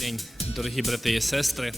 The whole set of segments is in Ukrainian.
день, дорогі брати і сестри.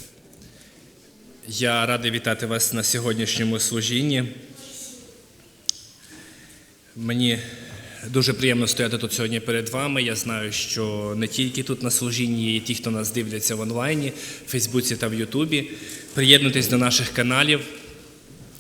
Я радий вітати вас на сьогоднішньому служінні. Мені дуже приємно стояти тут сьогодні перед вами. Я знаю, що не тільки тут на служінні є і ті, хто нас дивляться в онлайні, в Фейсбуці та в Ютубі. Приєднуйтесь до наших каналів.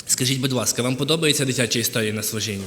Скажіть, будь ласка, вам подобається дитяча історія на служінні?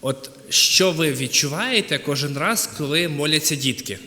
От що ви відчуваєте кожен раз, коли моляться дітки?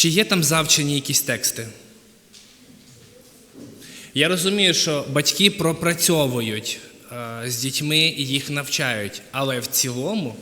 Чи є там завчені якісь тексти? Я розумію, що батьки пропрацьовують е, з дітьми і їх навчають, але в цілому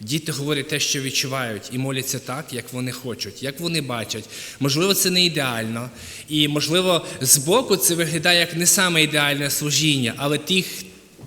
діти говорять те, що відчувають, і моляться так, як вони хочуть, як вони бачать. Можливо, це не ідеально, і можливо, збоку це виглядає як не саме ідеальне служіння, але тих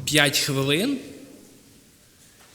5 хвилин.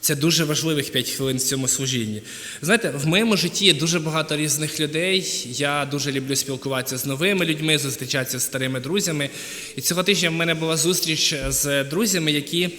Це дуже важливих 5 хвилин в цьому служінні. Знаєте, в моєму житті є дуже багато різних людей. Я дуже люблю спілкуватися з новими людьми, зустрічатися з старими друзями. І цього тижня в мене була зустріч з друзями, які,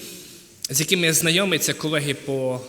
з якими я знайомий, колеги по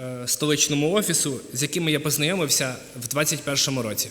е, столичному офісу, з якими я познайомився в 2021 році.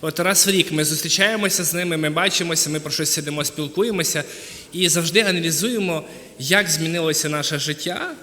От раз в рік ми зустрічаємося з ними, ми бачимося, ми про щось сидимо, спілкуємося і завжди аналізуємо, як змінилося наше життя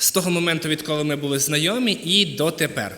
з того моменту, відколи ми були знайомі, і до тепер.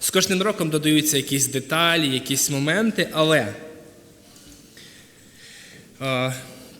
З кожним роком додаються якісь деталі, якісь моменти, але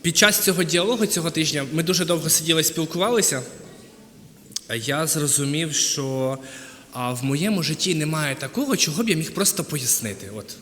під час цього діалогу цього тижня ми дуже довго сиділи, спілкувалися. Я зрозумів, що в моєму житті немає такого, чого б я міг просто пояснити. От.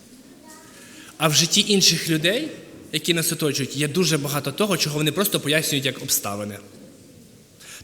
А в житті інших людей, які нас оточують, є дуже багато того, чого вони просто пояснюють як обставини.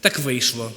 Так вийшло,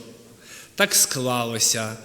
так склалося.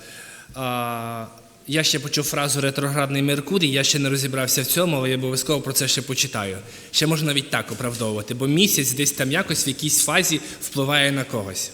А, я ще почув фразу ретроградний Меркурій, я ще не розібрався в цьому, але я обов'язково про це ще почитаю. Ще можна навіть так оправдовувати, бо місяць десь там якось в якійсь фазі впливає на когось.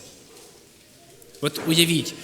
От уявіть,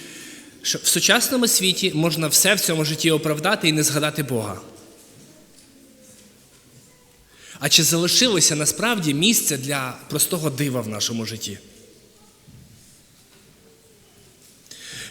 що в сучасному світі можна все в цьому житті оправдати і не згадати Бога. А чи залишилося насправді місце для простого дива в нашому житті?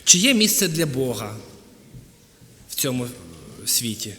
Чи є місце для Бога в цьому світі?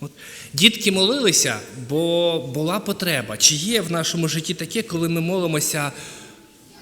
От. Дітки молилися, бо була потреба. Чи є в нашому житті таке, коли ми молимося,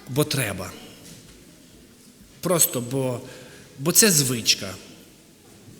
бо треба? Просто бо, бо це звичка.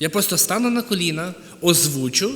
Я просто стану на коліна, озвучу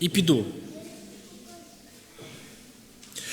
і піду.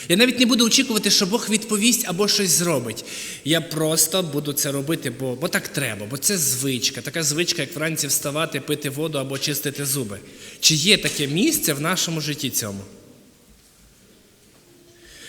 Я навіть не буду очікувати, що Бог відповість або щось зробить. Я просто буду це робити, бо, бо так треба, бо це звичка, така звичка, як вранці вставати, пити воду або чистити зуби. Чи є таке місце в нашому житті цьому?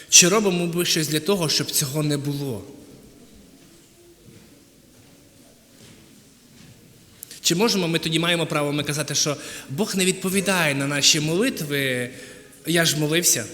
Чи робимо ми щось для того, щоб цього не було? Чи можемо ми тоді маємо право ми казати, що Бог не відповідає на наші молитви, я ж молився?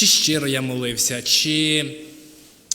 Чи щиро я молився, чи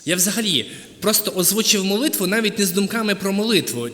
я взагалі просто озвучив молитву навіть не з думками про молитву.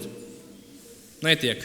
Знаєте як?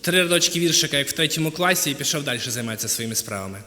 Три рядочки віршика, як в третьому класі, і пішов далі займатися своїми справами.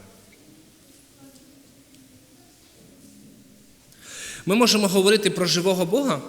Ми можемо говорити про живого Бога,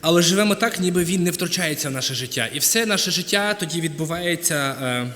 але живемо так, ніби Він не втручається в наше життя. І все наше життя тоді відбувається, е,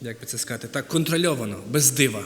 як би це сказати, так, контрольовано, без дива.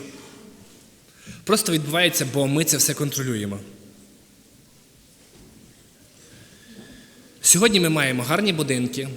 Просто відбувається, бо ми це все контролюємо. Сьогодні ми маємо гарні будинки,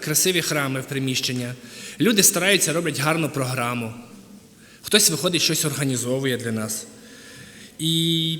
красиві храми в приміщення. Люди стараються, роблять гарну програму. Хтось виходить, щось організовує для нас. І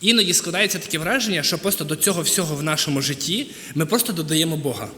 іноді складається таке враження, що просто до цього всього в нашому житті ми просто додаємо Бога.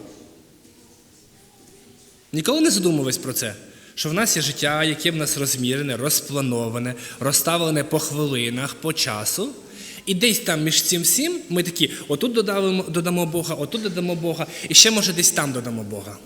Ніколи не задумувались про це? Що в нас є життя, яке в нас розмірене, розплановане, розставлене по хвилинах, по часу. І десь там між цим всім ми такі, отут додамо, додамо Бога, отут додамо Бога, і ще, може, десь там додамо Бога.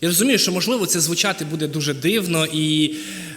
Я розумію, що, можливо, це звучати буде дуже дивно і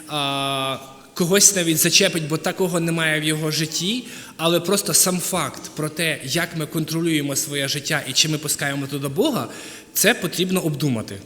а, когось навіть зачепить, бо такого немає в його житті, але просто сам факт про те, як ми контролюємо своє життя і чи ми пускаємо туди Бога, це потрібно обдумати.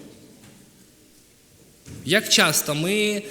Як часто ми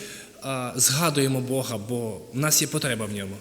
а, згадуємо Бога, бо в нас є потреба в ньому?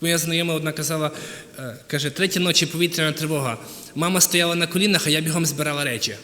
Моя знайома одна казала, е, каже, третя ночі повітряна тривога. Мама стояла на колінах, а я бігом збирала речі.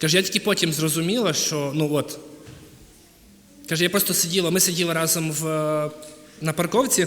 Каже, я тільки потім зрозуміла, що ну от. Каже, я просто сиділа, ми сиділи разом в, на парковці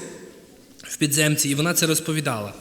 в підземці, і вона це розповідала.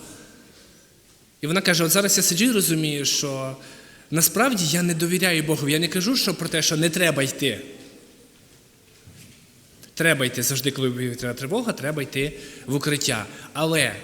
І вона каже: от зараз я сиджу і розумію, що насправді я не довіряю Богу. Я не кажу що про те, що не треба йти. Треба йти завжди, коли повітряна тривога, треба йти в укриття. Але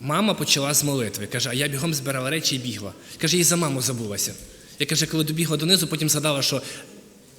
мама почала з молитви. Каже, а я бігом збирала речі і бігла. Каже, їй за маму забулася. Я каже, коли добігла донизу, потім згадала, що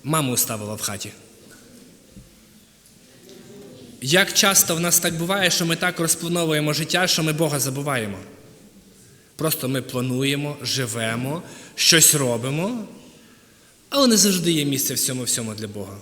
маму оставила в хаті. Як часто в нас так буває, що ми так розплановуємо життя, що ми Бога забуваємо? Просто ми плануємо, живемо, щось робимо, але не завжди є місце в цьому всьому для Бога.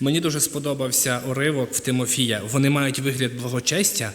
Мені дуже сподобався уривок в Тимофія. Вони мають вигляд благочестя,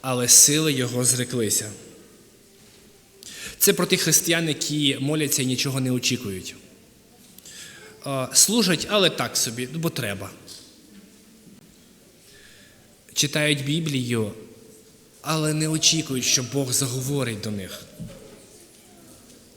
але сили його зреклися. Це про тих християн, які моляться і нічого не очікують. Е, Служать, але так собі, бо треба. Читають Біблію, але не очікують, що Бог заговорить до них.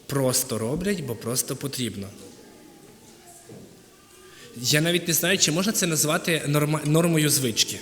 Просто роблять, бо просто потрібно. Я навіть не знаю, чи можна це назвати норма- нормою звички.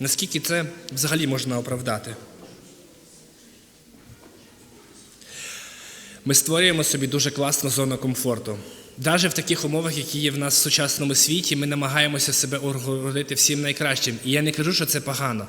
Наскільки це взагалі можна оправдати? Ми створюємо собі дуже класну зону комфорту. Навіть в таких умовах, які є в нас в сучасному світі, ми намагаємося себе огородити всім найкращим. І я не кажу, що це погано.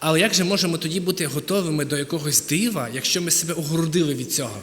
Але як же можемо тоді бути готовими до якогось дива, якщо ми себе огородили від цього?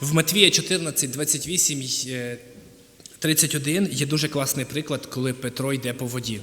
В Матвія 14, 28, е, 31 є дуже класний приклад, коли Петро йде по воді.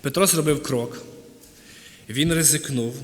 Петро зробив крок, він ризикнув,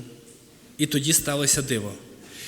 і тоді сталося диво.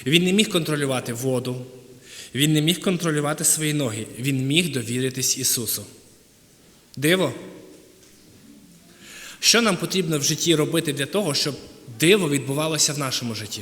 Він не міг контролювати воду, він не міг контролювати свої ноги, він міг довіритись Ісусу. Диво. Що нам потрібно в житті робити для того, щоб диво відбувалося в нашому житті?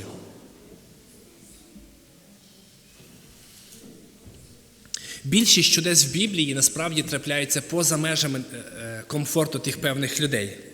Більшість чудес в Біблії насправді трапляються поза межами е, е, комфорту тих певних людей.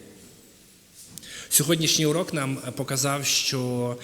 Сьогоднішній урок нам показав, що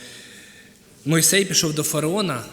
Мойсей пішов до фараона,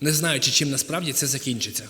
не знаючи, чим насправді це закінчиться.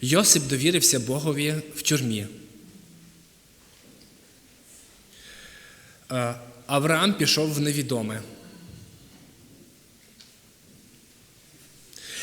Йосип довірився Богові в тюрмі. Е, Авраам пішов в невідоме.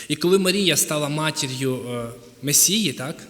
І коли Марія стала матір'ю е, Месії, так,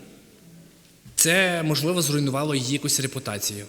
це, можливо, зруйнувало її якусь репутацію.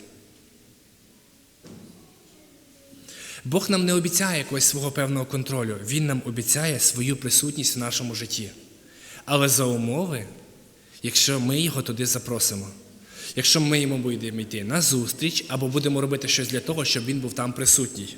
Бог нам не обіцяє якогось свого певного контролю, Він нам обіцяє свою присутність в нашому житті. Але за умови, якщо ми його туди запросимо, якщо ми йому будемо йти на зустріч або будемо робити щось для того, щоб він був там присутній.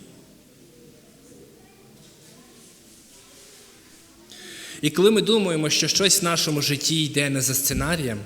І коли ми думаємо, що щось в нашому житті йде не за сценарієм,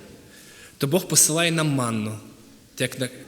то Бог посилає нам манну,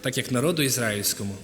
так, як народу ізраїльському.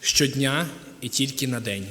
Щодня і тільки на день.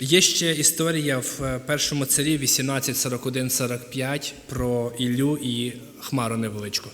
Є ще історія в першому царі 18.41.45 про Іллю і Хмару невеличку.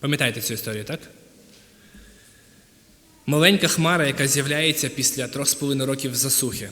Пам'ятаєте цю історію, так? Маленька хмара, яка з'являється після трьох з половиною років засухи.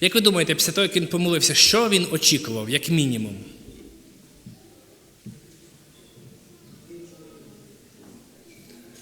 Як ви думаєте, після того, як він помолився, що він очікував, як мінімум?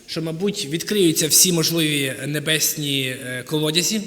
Що, мабуть, відкриються всі можливі небесні е, колодязі,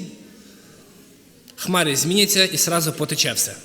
хмари зміняться і сразу потече все.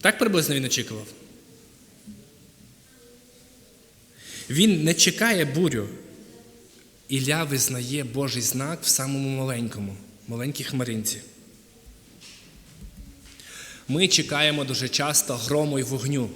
Так приблизно він очікував. Він не чекає бурю. Ілля визнає Божий знак в самому маленькому, маленькій хмаринці. Ми чекаємо дуже часто грому і вогню.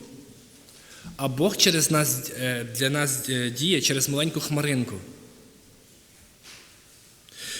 А Бог через нас, е, для нас е, діє через маленьку хмаринку.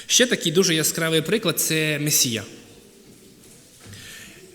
Ще такий дуже яскравий приклад це Месія.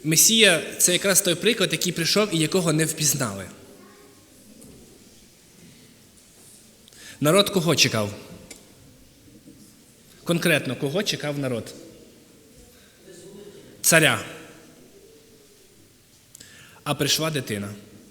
Месія це якраз той приклад, який прийшов і якого не впізнали. Народ кого чекав? Конкретно, кого чекав народ? Царя. А прийшла дитина.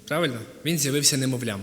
Правильно? Він з'явився немовлям.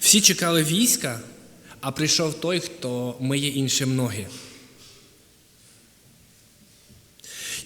Всі чекали війська, а прийшов той, хто миє іншим ноги.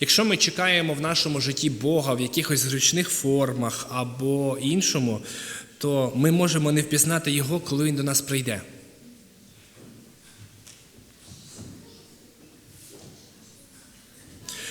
Якщо ми чекаємо в нашому житті Бога в якихось зручних формах або іншому, то ми можемо не впізнати Його, коли Він до нас прийде.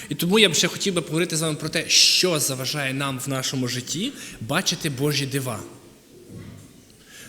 І тому я б ще хотів би поговорити з вами про те, що заважає нам в нашому житті бачити Божі дива.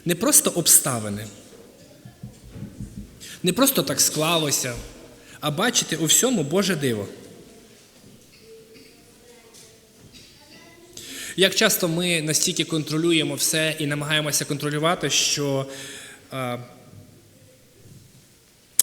Не просто обставини, не просто так склалося, а бачити у всьому Боже диво. Як часто ми настільки контролюємо все і намагаємося контролювати, що а,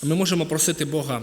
ми можемо просити Бога,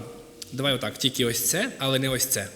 давай отак, тільки ось це, але не ось це.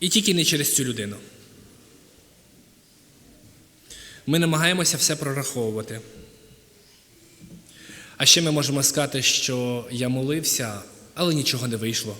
І тільки не через цю людину. Ми намагаємося все прораховувати. А ще ми можемо сказати, що я молився, але нічого не вийшло.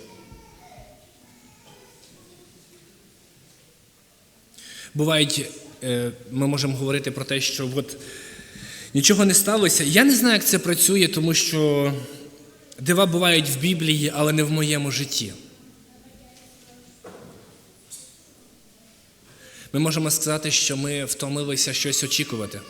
Бувають, е, ми можемо говорити про те, що от нічого не сталося. Я не знаю, як це працює, тому що дива бувають в Біблії, але не в моєму житті. Ми можемо сказати, що ми втомилися щось очікувати.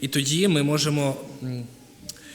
І тоді ми можемо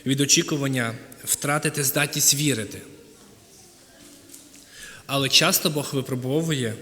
від очікування втратити здатність вірити. Але часто Бог випробовує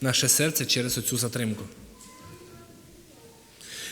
наше серце через оцю затримку.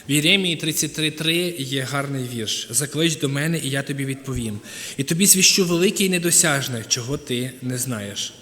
В Єремії 33.3 є гарний вірш. Заклич до мене, і я тобі відповім. І тобі звіщу велике і недосяжне, чого ти не знаєш.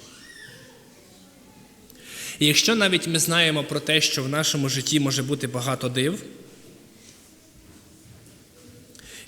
І якщо навіть ми знаємо про те, що в нашому житті може бути багато див,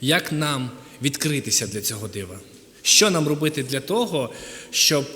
як нам відкритися для цього дива? Що нам робити для того, щоб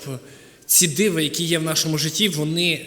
ці диви, які є в нашому житті, вони,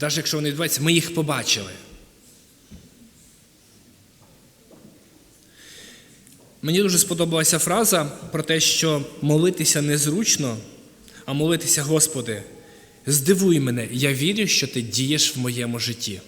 навіть якщо вони відбуваються, ми їх побачили. Мені дуже сподобалася фраза про те, що молитися незручно, а молитися, Господи, здивуй мене, я вірю, що ти дієш в моєму житті.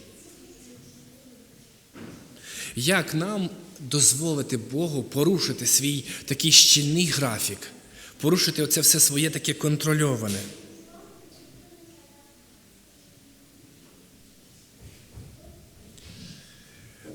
Як нам дозволити Богу порушити свій такий щільний графік, порушити оце все своє таке контрольоване?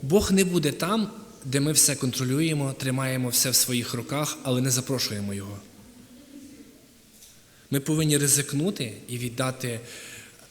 Бог не буде там, де ми все контролюємо, тримаємо все в своїх руках, але не запрошуємо Його. Ми повинні ризикнути і віддати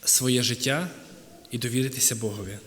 своє життя і довіритися Богові.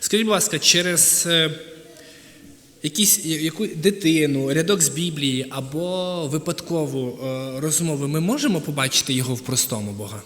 Скажіть, будь ласка, через е, якісь, яку дитину, рядок з Біблії або випадкову е, розмову ми можемо побачити його в простому Бога?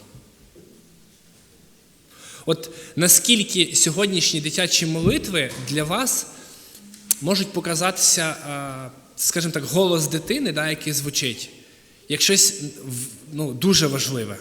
От наскільки сьогоднішні дитячі молитви для вас можуть показатися, скажімо так, голос дитини, да, який звучить, як щось ну, дуже важливе.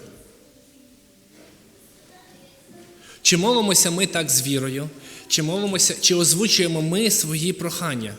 Чи молимося ми так з вірою, чи молимося, чи озвучуємо ми свої прохання?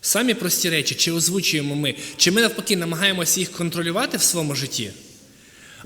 Самі прості речі, чи озвучуємо ми, чи ми навпаки намагаємося їх контролювати в своєму житті?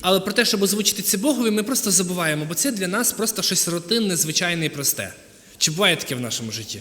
Але про те, щоб озвучити це Богові, ми просто забуваємо, бо це для нас просто щось рутинне, звичайне і просте. Чи буває таке в нашому житті?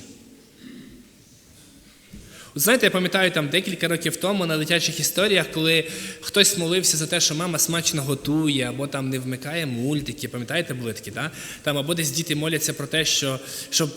Знаєте, я пам'ятаю там декілька років тому на дитячих історіях, коли хтось молився за те, що мама смачно готує, або там не вмикає мультики, пам'ятаєте, були такі, да? там, або десь діти моляться про те, що, щоб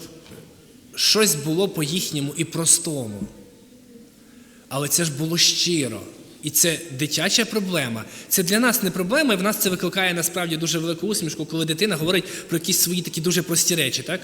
щось було по-їхньому і простому. Але це ж було щиро. І це дитяча проблема. Це для нас не проблема, і в нас це викликає насправді дуже велику усмішку, коли дитина говорить про якісь свої такі дуже прості речі, так?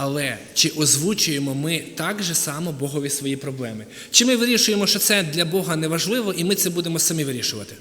Але чи озвучуємо ми так же само Богові свої проблеми? Чи ми вирішуємо, що це для Бога не важливо, і ми це будемо самі вирішувати?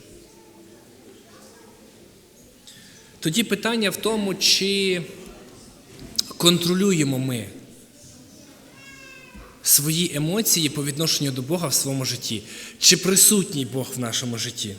Тоді питання в тому, чи контролюємо ми свої емоції по відношенню до Бога в своєму житті, чи присутній Бог в нашому житті?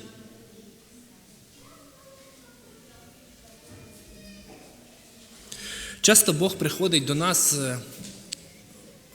Часто Бог приходить до нас е,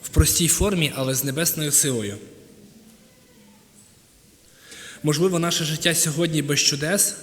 в простій формі, але з небесною силою. Можливо, наше життя сьогодні без чудес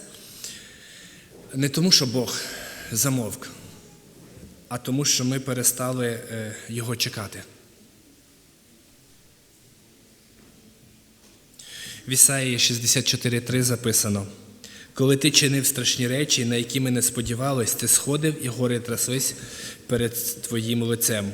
не тому, що Бог замовк, а тому, що ми перестали е, його чекати. В Ісаїї 64.3 записано: коли ти чинив страшні речі, на які ми не сподівались, ти сходив і гори тряслись перед твоїм лицем.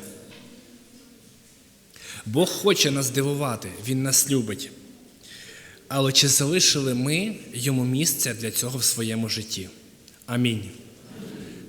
Бог хоче нас дивувати, Він нас любить. Але чи залишили ми йому місце для цього в своєму житті? Амінь.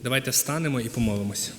Давайте встанемо і помолимося.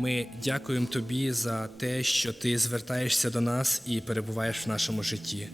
Ми дякуємо тобі за те, що ти звертаєшся до нас і перебуваєш в нашому житті.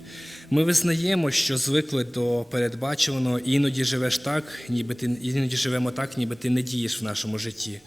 Ми визнаємо, що звикли до передбачуваного, і іноді живеш так, ніби ти іноді живемо так, ніби ти не дієш в нашому житті.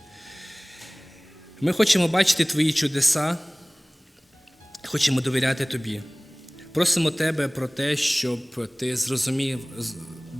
Ми хочемо бачити твої чудеса, хочемо довіряти тобі. Просимо тебе про те, щоб ти зрозумів,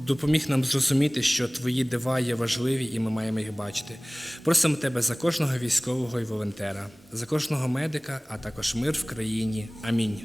допоміг нам зрозуміти, що твої дива є важливі і ми маємо їх бачити. Просимо тебе за кожного військового і волонтера, за кожного медика, а також мир в країні. Амінь.